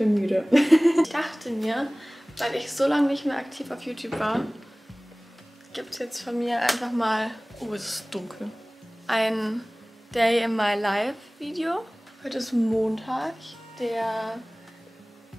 bin müde. ich dachte mir, weil ich so lange nicht mehr aktiv auf YouTube war, gibt es jetzt von mir einfach mal, oh es ist dunkel, ein Day in My Life Video. Heute ist Montag, der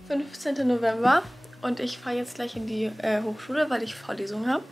15. November und ich fahre jetzt gleich in die äh, Hochschule, weil ich Vorlesung habe.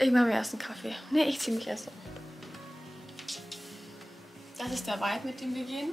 Ich mache mir erst einen Kaffee. Ne, ich ziehe mich erst um. Das ist der Vibe, mit dem wir gehen.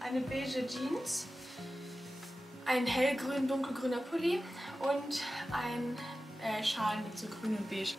Eine beige Jeans, ein hellgrün, dunkelgrüner Pulli und ein äh, Schal mit so grün und beige.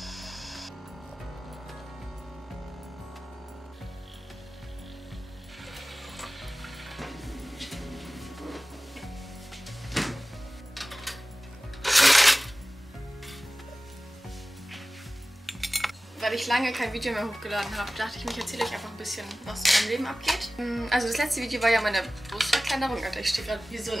Ich lange kein Video mehr hochgeladen habe, dachte ich mir, ich erzähle euch einfach ein bisschen, was in meinem Leben abgeht. Mm, also das letzte Video war ja meine Brustverkleinerung. Alter, ich stehe gerade wie so ein...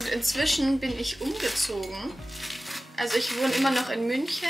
Und inzwischen bin ich umgezogen. Also ich wohne immer noch in München,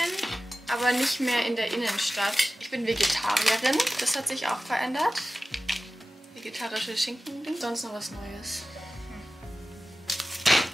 aber nicht mehr in der Innenstadt. Ich bin Vegetarierin, das hat sich auch verändert. Vegetarische Schinken. Sonst noch was Neues.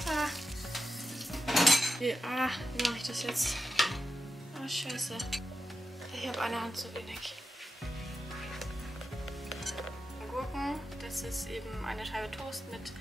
Ah. Wie, ah, wie mache ich das jetzt? Ah, scheiße. Ich habe eine Hand zu wenig. Gurken, das ist eben eine Scheibe Toast mit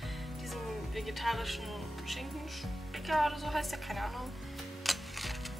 diesem vegetarischen Schinken. Spicker oder so heißt der, keine Ahnung.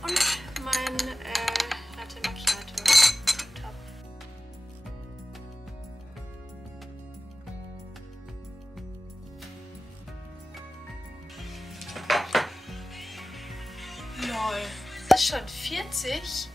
Und mein äh, Latte Macchiato. Top. Lol. Das ist schon 40.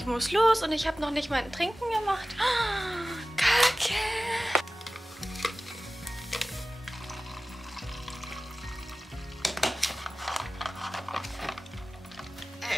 Ich muss los und ich habe noch nicht mein Trinken gemacht. Oh, Kacke.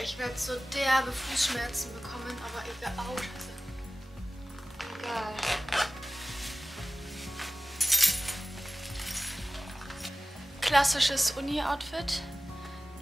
Ich werde so derbe Fußschmerzen bekommen, aber egal. Oh, Scheiße. Egal. Klassisches Uni-Outfit.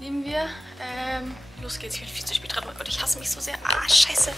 Lieben wir. Ähm, los geht's, ich bin viel zu spät dran. Oh Gott, ich hasse mich so sehr. Ah, scheiße.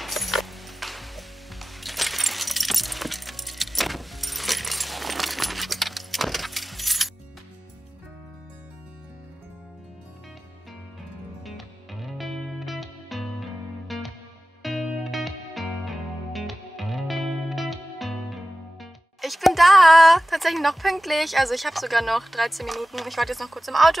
Ich bin da! Tatsächlich noch pünktlich. Also ich habe sogar noch 13 Minuten. Ich warte jetzt noch kurz im Auto.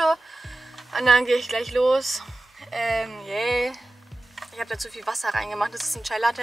Und dann gehe ich gleich los. Ähm, yay. Ich habe da zu viel Wasser reingemacht. Das ist ein Chai Latte.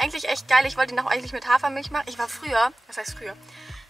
Eigentlich echt geil. Ich wollte ihn auch eigentlich mit Hafermilch machen. Ich war früher, was heißt früher?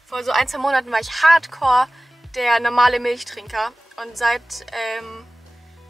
Vor so ein, zwei Monaten war ich hardcore der normale Milchtrinker. Und seit, ähm,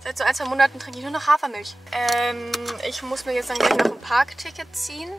seit so ein, zwei Monaten trinke ich nur noch Hafermilch. Ähm, ich muss mir jetzt dann gleich noch ein Parkticket ziehen.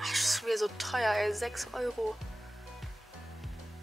Ach, das ist wieder so teuer, ey. 6 Euro.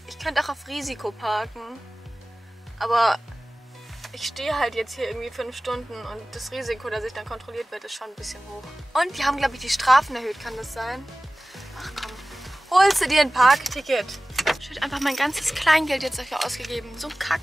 Ich könnte auch auf Risiko parken. Aber ich stehe halt jetzt hier irgendwie fünf Stunden und das Risiko, dass ich dann kontrolliert werde, ist schon ein bisschen hoch. Und die haben, glaube ich, die Strafen erhöht, kann das sein? Ach komm, holst du dir ein Parkticket? Ich habe einfach mein ganzes Kleingeld jetzt dafür ausgegeben. So ein Kack.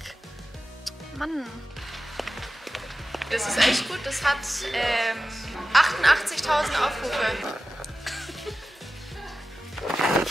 Mann. Das ist echt gut. Das hat ähm, 88.000 Aufrufe.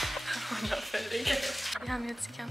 Wir haben jetzt die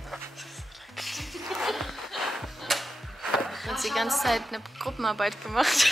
uns die ganze Zeit eine Gruppenarbeit gemacht.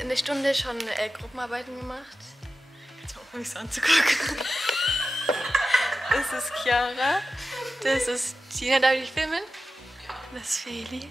In der Stunde schon äh, Gruppenarbeiten gemacht. Jetzt mal auf mich so anzugucken. Das ist Chiara. Das ist Tina. Darf ich filmen? Das ist Feli.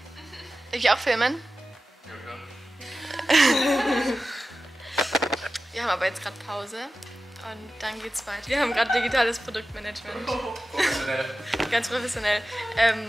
Darf ich auch filmen? Ja, klar. Wir haben aber jetzt gerade Pause. Und dann geht's weiter. Wir haben gerade digitales Produktmanagement. Oh, professionell. Ganz professionell. Ähm,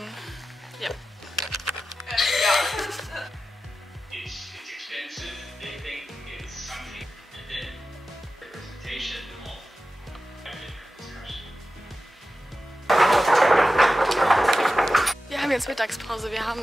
jetzt Mittagspause. Wir haben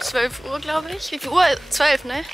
12 Uhr, glaube ich. Wie viel Uhr? 12, ne?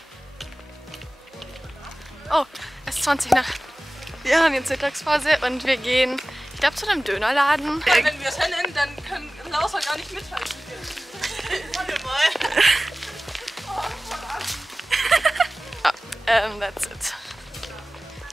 Oh, es ist 20 nach. Wir haben jetzt Mittagspause und wir gehen. glaube zu einem Dönerladen. Ja, wenn wir es nennen, dann können Lauser gar nicht mithalten. Warte mal. Ähm, that's it.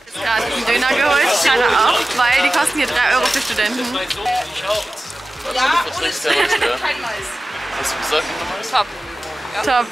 Jetzt gerade einen Döner geholt, gerade auch, weil die kosten hier 3 Euro für Studenten. Ja, ohne Zwiebeln kein Mais. Hast du gesagt, wie nochmal? Top. Top.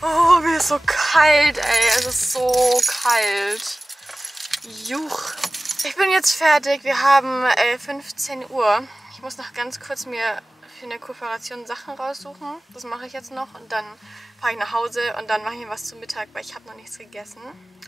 Oh, mir ist so kalt, ey. Es ist so kalt. Juch. Ich bin jetzt fertig. Wir haben äh, 15 Uhr. Ich muss noch ganz kurz mir für eine Kooperation Sachen raussuchen. Das mache ich jetzt noch und dann fahre ich nach Hause und dann mache ich was zum Mittag, weil ich habe noch nichts gegessen.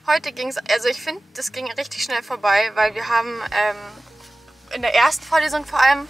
Heute ging es, also ich finde, das ging richtig schnell vorbei, weil wir haben ähm, in der ersten Vorlesung vor allem,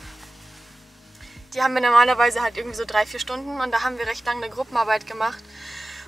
die haben wir normalerweise halt irgendwie so drei, vier Stunden und da haben wir recht lange eine Gruppenarbeit gemacht.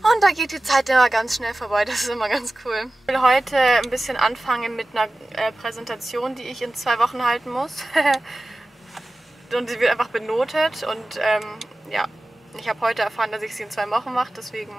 Und da geht die Zeit immer ganz schnell vorbei. Das ist immer ganz cool. Ich will heute ein bisschen anfangen mit einer äh, Präsentation, die ich in zwei Wochen halten muss. und sie wird einfach benotet. Und ähm, ja, ich habe heute erfahren, dass ich sie in zwei Wochen mache. Deswegen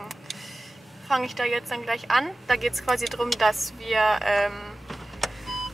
fange ich da jetzt dann gleich an. Da geht es quasi darum, dass wir ähm,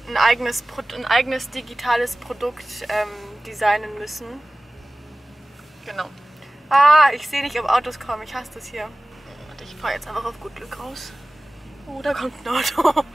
ein, eigenes, ein eigenes digitales Produkt ähm, designen müssen. Genau. Ah, ich sehe nicht, ob Autos kommen. Ich hasse das hier. Warte, ich fahre jetzt einfach auf gut Glück raus. Oh, da kommt ein Auto.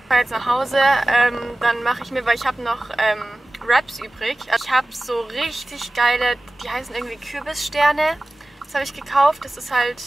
Ich fahre jetzt nach Hause. Ähm, dann mache ich mir, weil ich habe noch ähm, Wraps übrig. Also ich habe so richtig geile, die heißen irgendwie Kürbissterne. Das habe ich gekauft. Das ist halt,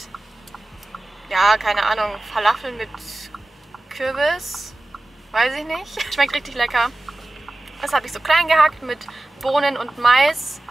ja, keine Ahnung, Falafel mit Kürbis. Weiß ich nicht. Schmeckt richtig lecker. Das habe ich so klein gehackt mit Bohnen und Mais.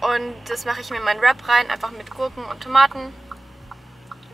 Und das mache ich mir in meinen Wrap rein, einfach mit Gurken und Tomaten.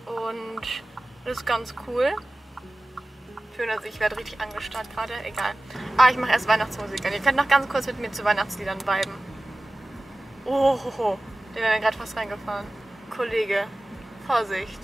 Und das ist ganz cool. Schön, also ich werde richtig angestarrt gerade, egal. Ah, ich mache erst Weihnachtsmusik an. Ihr könnt noch ganz kurz mit mir zu Weihnachtsliedern viben. Oh, ho, ho. den wäre gerade fast reingefahren. Kollege, Vorsicht.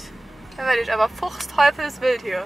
Da werde ich aber fuchsteufelswild hier.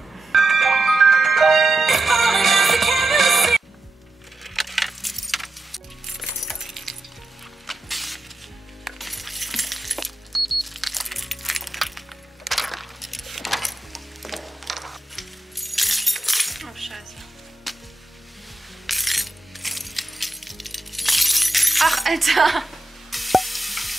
Alter.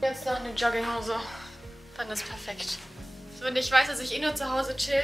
Jetzt noch eine Jogginghose. Dann ist perfekt. Wenn ich weiß, dass ich eh nur zu Hause chill,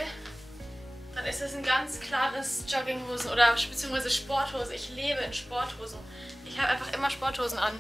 dann ist es ein ganz klares Jogginghosen oder beziehungsweise Sporthose. Ich lebe in Sporthosen. Ich habe einfach immer Sporthosen an.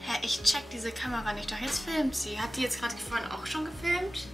Hä, ich check diese Kamera nicht. Doch jetzt filmt sie. Hat die jetzt gerade vorhin auch schon gefilmt?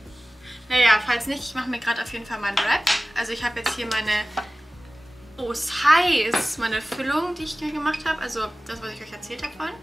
Naja, falls nicht, ich mache mir gerade auf jeden Fall meinen Wrap. Also ich habe jetzt hier meine... Oh, es ist heiß. Meine Füllung, die ich gemacht habe. Also das, was ich euch erzählt habe vorhin.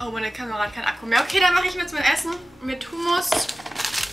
Oh, meine Kamera hat keinen Akku mehr. Okay, dann mache ich mir jetzt mein Essen mit Hummus,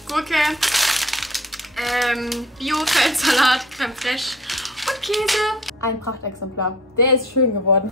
Gurke, ähm, Bio-Feldsalat, Creme Fraiche und Käse. Ein Prachtexemplar. Der ist schön geworden.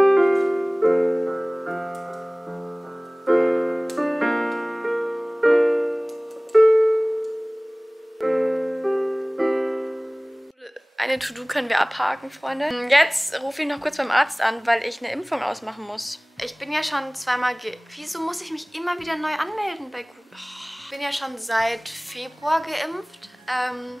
Eine To-Do können wir abhaken, Freunde. Jetzt rufe ich noch kurz beim Arzt an, weil ich eine Impfung ausmachen muss. Ich bin ja schon zweimal ge... Wieso muss ich mich immer wieder neu anmelden bei Google? Ich bin ja schon seit Februar geimpft. Ähm,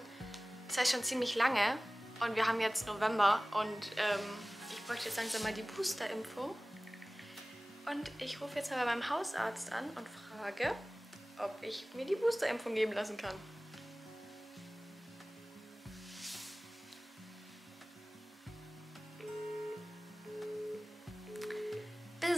das heißt schon ziemlich lange. Und wir haben jetzt November und ähm, ich bräuchte jetzt langsam mal die Booster-Impfung. Und ich rufe jetzt mal beim Hausarzt an und frage, ob ich mir die Booster-Impfung geben lassen kann.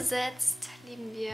Besetzt, lieben wir.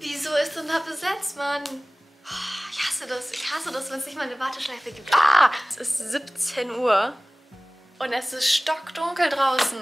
Wieso ist denn da besetzt, Mann? Oh, Ich hasse das. Ich hasse das, wenn es nicht mal eine Warteschleife gibt. Ah! Es ist 17 Uhr. Und es ist stockdunkel draußen.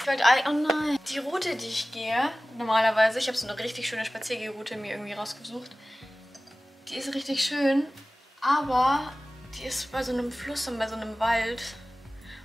Ich wollte. Oh nein. Die Route, die ich gehe, normalerweise, ich habe so eine richtig schöne Spaziergeroute mir irgendwie rausgesucht. Die ist richtig schön, aber die ist bei so einem Fluss und bei so einem Wald.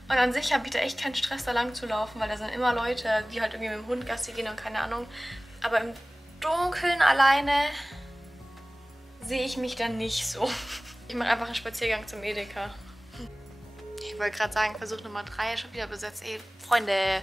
Und an sich habe ich da echt keinen Stress, da lang zu laufen, weil da sind immer Leute, die halt irgendwie mit dem Hund Gassi gehen und keine Ahnung. Aber im Dunkeln alleine sehe ich mich dann nicht so. Ich mache einfach einen Spaziergang zum Edeka. Ich wollte gerade sagen, Versuch Nummer 3 ist schon wieder besetzt. Ey, Freunde.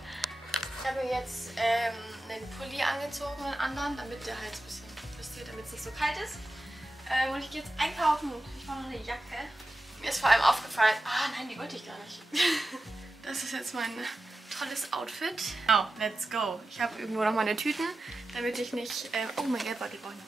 Ich habe jetzt ähm, einen Pulli angezogen, einen anderen, damit der halt ein bisschen damit es nicht so kalt ist. Ähm, und ich gehe jetzt einkaufen. Ich brauche noch eine Jacke. Mir ist vor allem aufgefallen, ah nein, die wollte ich gar nicht. Das ist jetzt mein tolles Outfit. Oh, let's go. Ich habe irgendwo noch meine Tüten, damit ich nicht, ähm, oh mein Geldbeutel noch.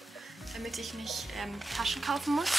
Damit ich nicht ähm, Taschen kaufen muss.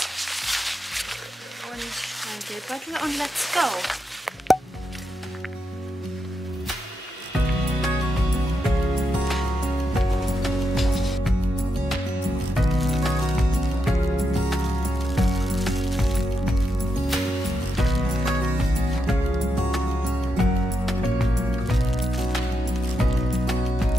Und mein Geldbeutel und let's go.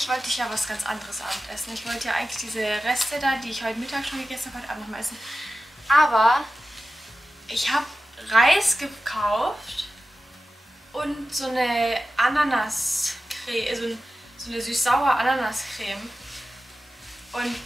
Eigentlich wollte ich ja was ganz anderes Abendessen. Ich wollte ja eigentlich diese Reste da, die ich heute Mittag schon gegessen habe, heute Abend noch mal essen. Aber ich habe Reis gekauft und so eine Ananascreme, also so eine süß-sauer Ananascreme. Und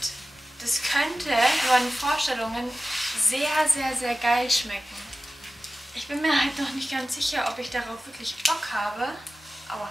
das könnte in meinen Vorstellungen sehr, sehr, sehr geil schmecken. Ich bin mir halt noch nicht ganz sicher, ob ich darauf wirklich Bock habe. Aber,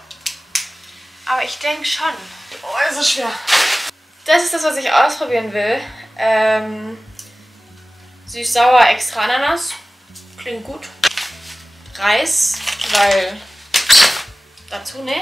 aber ich denke schon. Oh, ist so schwer. Das ist das, was ich ausprobieren will. Ähm, Süß-sauer extra Ananas. Klingt gut. Reis, weil dazu, ne?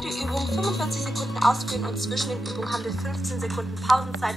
Die Übung 45 Sekunden ausführen und zwischen den Übungen haben wir 15 Sekunden Pausenzeit.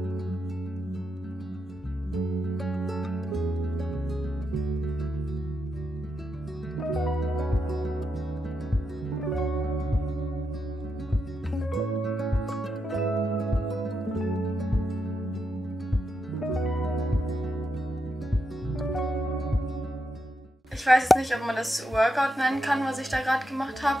Ich weiß jetzt nicht, ob man das Workout nennen kann, was ich da gerade gemacht habe.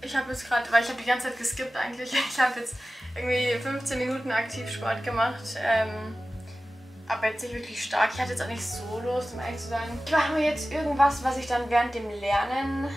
Ich habe jetzt gerade, weil ich habe die ganze Zeit geskippt eigentlich. Ich habe jetzt irgendwie 15 Minuten Aktivsport gemacht. Ähm, aber jetzt nicht wirklich stark. Ich hatte jetzt auch nicht so Lust, um ehrlich zu sein. Ich mache mir jetzt irgendwas, was ich dann während dem Lernen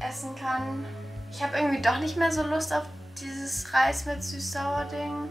essen kann. Ich habe irgendwie doch nicht mehr so Lust auf dieses Reis mit süß-sauer-Ding.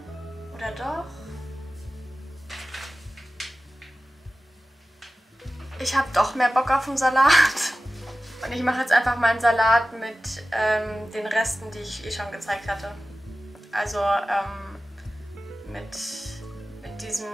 Oder doch? Ich habe doch mehr Bock auf einen Salat. Und ich mache jetzt einfach meinen Salat mit ähm, den Resten, die ich eh schon gezeigt hatte. Also ähm, mit, mit diesem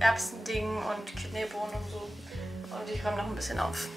Erbsending und Kidneybohnen und so. Und ich räume noch ein bisschen auf.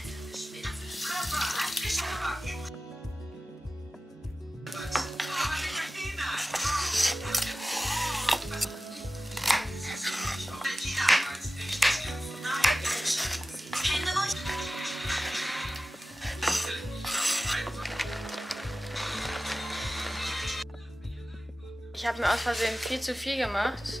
Ich habe mir aus Versehen viel zu viel gemacht.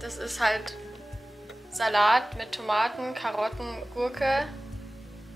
Das ist halt Salat mit Tomaten, Karotten, Gurke,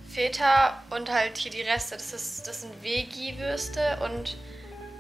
Feta und halt hier die Reste. Das, ist, das sind Veggie-Würste und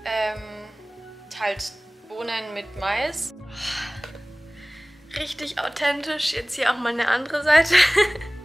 ähm, halt Bohnen mit Mais. Richtig authentisch. Jetzt hier auch mal eine andere Seite.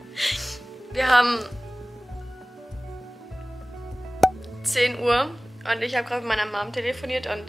Wir haben 10 Uhr und ich habe gerade mit meiner Mom telefoniert und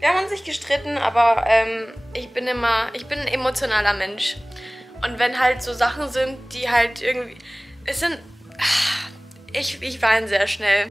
wir haben uns nicht gestritten, aber ähm, ich bin immer, ich bin ein emotionaler Mensch. Und wenn halt so Sachen sind, die halt irgendwie, es sind, Ich, ich weine sehr schnell.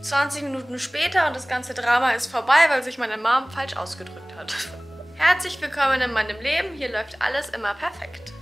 20 Minuten später und das ganze Drama ist vorbei, weil sich meine Mom falsch ausgedrückt hat. Herzlich willkommen in meinem Leben. Hier läuft alles immer perfekt.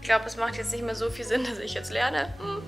Ich glaube, es macht jetzt nicht mehr so viel Sinn, dass ich jetzt lerne. Hm.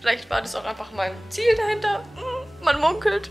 Vielleicht war das auch einfach mein Ziel dahinter. Hm. Man munkelt.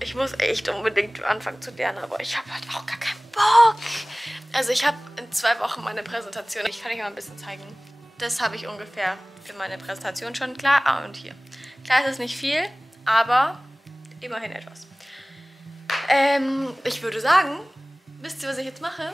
Ich muss echt unbedingt anfangen zu lernen, aber ich habe halt auch gar keinen Bock. Also ich habe in zwei Wochen meine Präsentation. Ich kann euch mal ein bisschen zeigen. Das habe ich ungefähr für meine Präsentation schon klar. Ah, und hier. Klar ist es nicht viel, aber immerhin etwas. Ähm, ich würde sagen, wisst ihr, was ich jetzt mache?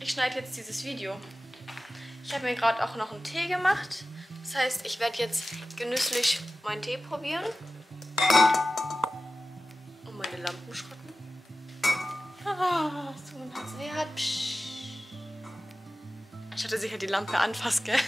Ich schneide jetzt dieses Video. Ich habe mir gerade auch noch einen Tee gemacht. Das heißt, ich werde jetzt genüsslich meinen Tee probieren. Und meine Lampen schrotten. Ah, so man hat sie hat. Anstatt dass ich halt die Lampe anfasse, gell?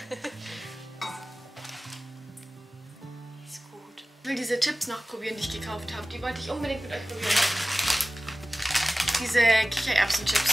Ist gut. Ich will diese Chips noch probieren, die ich gekauft habe. Die wollte ich unbedingt mit euch probieren. Diese Kichererbsen-Chips.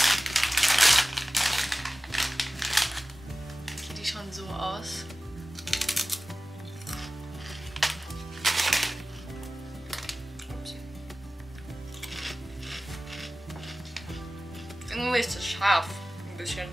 Okay, die schauen so aus. Scharf. Ein bisschen.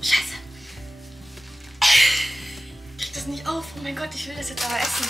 Scheiße. Ich krieg das nicht auf. Oh mein Gott, ich will das jetzt aber essen.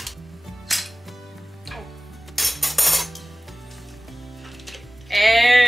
Ey.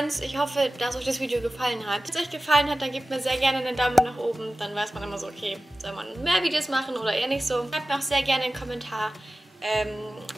Friends, ich hoffe, dass euch das Video gefallen hat. Wenn es euch gefallen hat, dann gebt mir sehr gerne einen Daumen nach oben. Dann weiß man immer so, okay, soll man mehr Videos machen oder eher nicht so. Schreibt mir auch sehr gerne einen Kommentar, ähm,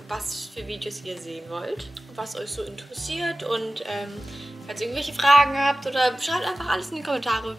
was für Videos ihr sehen wollt, was euch so interessiert und ähm, falls ihr irgendwelche Fragen habt oder schreibt einfach alles in die Kommentare.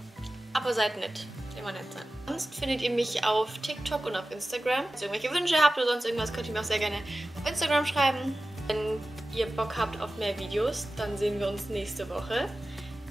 Aber seid nett, immer nett sein. Sonst findet ihr mich auf TikTok und auf Instagram. Wenn ihr irgendwelche Wünsche habt oder sonst irgendwas, könnt ihr mir auch sehr gerne auf Instagram schreiben. Wenn ihr Bock habt auf mehr Videos, dann sehen wir uns nächste Woche.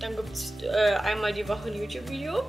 Dann gibt es äh, einmal die Woche ein YouTube-Video.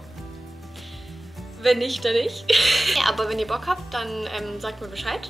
Wenn nicht, dann nicht. ja, aber wenn ihr Bock habt, dann ähm, sagt mir Bescheid.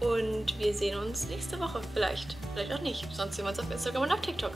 Und wir sehen uns nächste Woche vielleicht. Vielleicht auch nicht. Sonst sehen wir uns auf Instagram und auf TikTok.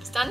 Bis dann.